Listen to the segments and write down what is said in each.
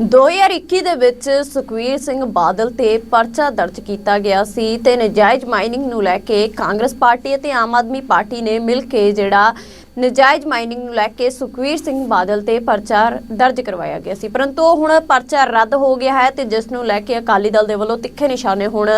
2021 ਦੇ ਵਿੱਚ ਸੁਖਵੀਰ ਸਿੰਘ ਬਾਦਲ ਤੇ ਪਰਚਾ ਦਰਜ ਕੀਤਾ ਗਿਆ ਸੀ ਤੇ ਨਜਾਇਜ਼ ਮਾਈਨਿੰਗ ਨੂੰ ਲੈ ਕੇ ਕਾਂਗਰਸ ਪਾਰਟੀ ਅਤੇ ਆਮ ਆਦਮੀ ਪਾਰਟੀ ਨੇ ਮਿਲ ਕੇ ਜਿਹੜਾ ਨਜਾਇਜ਼ ਮਾਈਨਿੰਗ ਨੂੰ ਲੈ ਕੇ ਸੁਖਵੀਰ ਸਿੰਘ ਬਾਦਲ ਤੇ ਪਰਚਾ ਦਰਜ ਕਰਵਾਇਆ ਗਿਆ ਸੀ। ਪਰੰਤੂ ਹੁਣ ਪਰਚਾ ਰੱਦ ਹੋ ਗਿਆ ਹੈ ਤੇ ਜਿਸ ਨੂੰ ਲੈ ਕੇ ਅਕਾਲੀ ਦਲ ਦੇ ਵੱਲੋਂ ਤਿੱਖੇ ਨਿਸ਼ਾਨੇ ਹੁਣ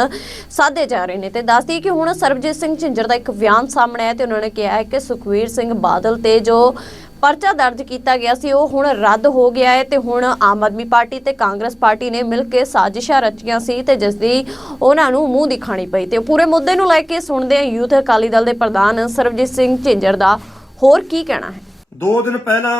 ਸਾਧੇ ਜਾ ਰਹੇ ਨੇ। ਤੇ ਦੱਸਦੀ ਕਿ ਹੁਣ ਸਰਬਜੀਤ ਸਿੰਘ ਝਿੰਜਰ ਦਾ ਇੱਕ ਬਿਆਨ ਸਾਹਮਣੇ ਆਇਆ ਤੇ ਉਹਨਾਂ ਨੇ ਕਿਹਾ ਹੈ ਕਿ ਸੁਖਵੀਰ ਸਿੰਘ ਬਾਦਲ ਤੇ ਜੋ ਪਰਚਾ ਦਰਜ ਕੀਤਾ ਗਿਆ ਸੀ, ਉਹ ਹੁਣ ਰੱਦ ਹੋ ਗਿਆ ਹੈ ਤੇ ਹੁਣ ਆਮ ਆਦਮੀ ਪਾਰਟੀ ਤੇ ਕਾਂਗਰਸ ਪਾਰਟੀ ਨੇ ਮਿਲ ਕੇ ਸਾਜ਼ਿਸ਼ਾਂ ਰਚੀਆਂ ਸੀ ਤੇ ਜਿਸ ਦੀ ਉਹਨਾਂ ਨੂੰ ਮੂੰਹ ਦਿਖਾਣੀ ਪਈ। ਤੇ ਪੂਰੇ ਮੁੱਦੇ ਨੂੰ ਲੈ ਕੇ ਸੁਣਦੇ ਹਾਂ ਯੂਥ ਅਕਾਲੀ ਦਲ ਦੇ ਪ੍ਰਧਾਨ ਸਰਬਜੀਤ ਸਿੰਘ ਝਿੰਜਰ ਦਾ ਹੋਰ ਕੀ ਕਹਿਣਾ ਹੈ? ਦੋ ਦਿਨ ਪਹਿਲਾਂ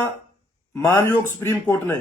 ਮਾਨਯੋਗ ਸੁਪਰੀਮ ਕੋਰਟ ਨੇ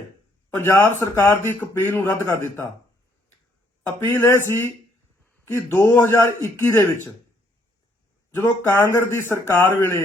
ਪੰਜਾਬ ਸਰਕਾਰ ਦੀ ਇੱਕ ਅਪੀਲ ਨੂੰ ਰੱਦ ਕਰ ਦਿੱਤਾ। ਅਪੀਲ ਇਹ ਸੀ ਕਿ 2021 ਦੇ ਵਿੱਚ ਜਦੋਂ ਕਾਂਗਰਸ ਦੀ ਸਰਕਾਰ ਵੇਲੇ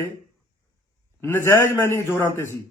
ਨਜਾਇਜ਼ ਮੈਨਿੰਗ ਜ਼ੋਰਾਂ ਤੇ ਸੀ,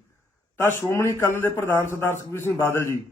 ਤਾਂ ਸ਼੍ਰੋਮਣੀ ਅਕਾਲੀ ਦੇ ਪ੍ਰਧਾਨ ਸਰਦਾਰ ਸੁਖਬੀਰ ਸਿੰਘ ਬਾਦਲ ਜੀ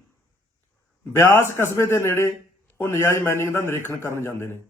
ਬਿਆਸ ਕਸਬੇ ਦੇ ਨੇੜੇ ਉਹ ਨਜਾਇਜ਼ ਮੈਨਿੰਗ ਦਾ ਨਿਰੀਖਣ ਕਰਨ ਜਾਂਦੇ ਨੇ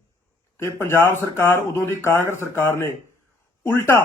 ਤੇ ਪੰਜਾਬ ਸਰਕਾਰ, ਉਦੋਂ ਦੀ ਕਾਂਗਰਸ ਸਰਕਾਰ ਨੇ ਉਲਟਾ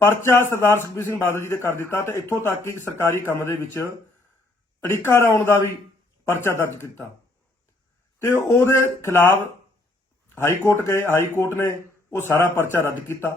ਪਰਚਾ ਸਰਦਾਰ ਸੁਖਬੀਰ ਸਿੰਘ ਬਾਦਲ ਜੀ ਦੇ ਕਰ ਦਿੱਤਾ ਤੇ ਇੱਥੋਂ ਤੱਕ ਕਿ ਸਰਕਾਰੀ ਕੰਮ ਦੇ ਵਿੱਚ ਅੜਿੱਕਾ ਲਾਉਣ ਦਾ ਵੀ ਪਰਚਾ ਦਰਜ ਕੀਤਾ। ਤੇ ਉਹਦੇ ਖਿਲਾਫ ਹਾਈ ਕੋਰਟ ਗਏ, ਹਾਈ ਕੋਰਟ ਨੇ ਉਹ ਸਾਰਾ ਪਰਚਾ ਰੱਦ ਕੀਤਾ।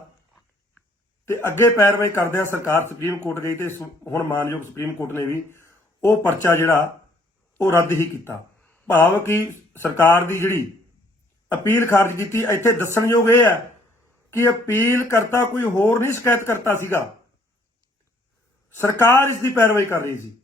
ਤੇ ਅੱਗੇ ਪੈਰਵਾਈ ਕਰਦਿਆਂ ਸਰਕਾਰ ਸੁਪਰੀਮ ਕੋਰਟ ਗਈ ਤੇ ਹੁਣ ਮਾਨਯੋਗ ਸੁਪਰੀਮ ਕੋਰਟ ਨੇ ਵੀ ਉਹ ਪਰਚਾ ਜਿਹੜਾ ਉਹ ਰੱਦ ਹੀ ਕੀਤਾ। ਭਾਵ ਕਿ ਸਰਕਾਰ ਦੀ ਜਿਹੜੀ ਅਪੀਲ ਖਾਰਜ ਕੀਤੀ, ਇੱਥੇ ਦੱਸਣਯੋਗ ਇਹ ਹੈ ਕਿ ਅਪੀਲ ਕਰਤਾ ਕੋਈ ਹੋਰ ਨਹੀਂ ਸ਼ਿਕਾਇਤ ਕਰਤਾ ਸੀਗਾ। ਸਰਕਾਰ ਇਸ ਦੀ ਪੈਰਵਾਈ ਕਰ ਰਹੀ ਸੀ।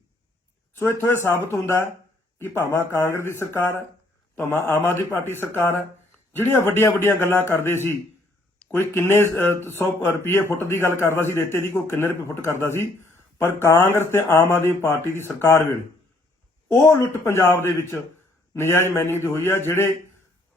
ਸੋ ਇੱਥੋਂ ਇਹ ਸਾਬਤ ਹੁੰਦਾ ਕਿ ਭਾਵੇਂ ਕਾਂਗਰਸ ਦੀ ਸਰਕਾਰ ਹੈ, ਭਾਵੇਂ ਆਮ ਆਦਮੀ ਪਾਰਟੀ ਸਰਕਾਰ ਹੈ, ਜਿਹੜੀਆਂ ਵੱਡੀਆਂ ਵੱਡੀਆਂ ਗੱਲਾਂ ਕਰਦੇ ਸੀ। ਕੋਈ ਕਿੰਨੇ 100 ਰੁਪਏ ਫੁੱਟ ਦੀ ਗੱਲ ਕਰਦਾ ਸੀ, ਰੇਤੇ ਦੀ, ਕੋਈ ਕਿੰਨੇ ਰੁਪਏ ਫੁੱਟ ਕਰਦਾ ਸੀ। ਪਰ ਕਾਂਗਰਸ ਤੇ ਆਮ ਆਦਮੀ ਪਾਰਟੀ ਦੀ ਸਰਕਾਰ ਵੇਲੇ ਉਹ ਲੁੱਟ ਪੰਜਾਬ ਦੇ ਵਿੱਚ ਨਜਾਇਜ਼ ਮੈਨਿੰਗ ਦੀ ਹੋਈ ਹੈ, ਜਿਹੜੇ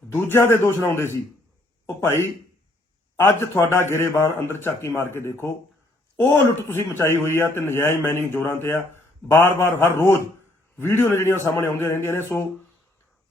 ਦੂਜਿਆਂ ਦੇ ਦੋਸ਼ ਲਾਉਂਦੇ ਸੀ। ਉਹ ਭਾਈ ਅੱਜ ਤੁਹਾਡਾ ਗਿਰੇਬਾਨ ਅੰਦਰ ਝਾਕੀ ਮਾਰ ਕੇ ਦੇਖੋ। ਉਹ ਲੁੱਟ ਤੁਸੀਂ ਮਚਾਈ ਹੋਈ ਆ ਤੇ ਨਜਾਇਜ਼ ਮਾਈਨਿੰਗ ਜੋਰਾਂ ਤੇ ਆ। ਬਾਰ-ਬਾਰ, ਹਰ ਰੋਜ਼ ਵੀਡੀਓ ਨੇ ਜਿਹੜੀਆਂ ਸਾਹਮਣੇ ਆਉਂਦੀਆਂ ਰਹਿੰਦੀਆਂ ਨੇ। ਸੋ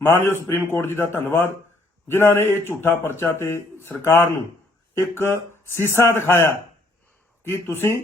ਮਾਨਯੋਗ ਸੁਪਰੀਮ ਕੋਰਟ ਜੀ ਦਾ ਧੰਨਵਾਦ, ਜਿਨ੍ਹਾਂ ਨੇ ਇਹ ਝੂਠਾ ਪਰਚਾ ਤੇ ਸਰਕਾਰ ਨੂੰ ਇੱਕ ਸੀਸਾ ਦਿਖਾਇਆ ਕਿ ਤੁਸੀਂ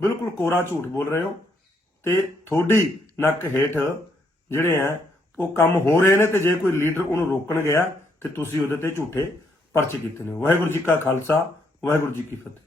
ਬਿਲਕੁਲ ਕੋਰਾ ਝੂਠ ਬੋਲ ਰਹੇ ਹੋ ਤੇ ਥੋੜੀ ਨੱਕ ਹੇਠ ਜਿਹੜੇ ਆ, ਉਹ ਕੰਮ ਹੋ ਰਹੇ ਨੇ ਤੇ ਜੇ ਕੋਈ ਲੀਡਰ ਉਹਨੂੰ ਰੋਕਣ ਗਿਆ ਤੇ ਤੁਸੀਂ ਉਹਦੇ ਤੇ ਝੂਠੇ ਪਰਚੇ ਕੀਤੇ ਨੇ। ਵਾਹਿਗੁਰੂ ਜੀ ਕਾ ਖਾਲਸਾ ਵਾਹਿਗੁਰੂ ਜੀ ਕੀ ਫਤਿਹ।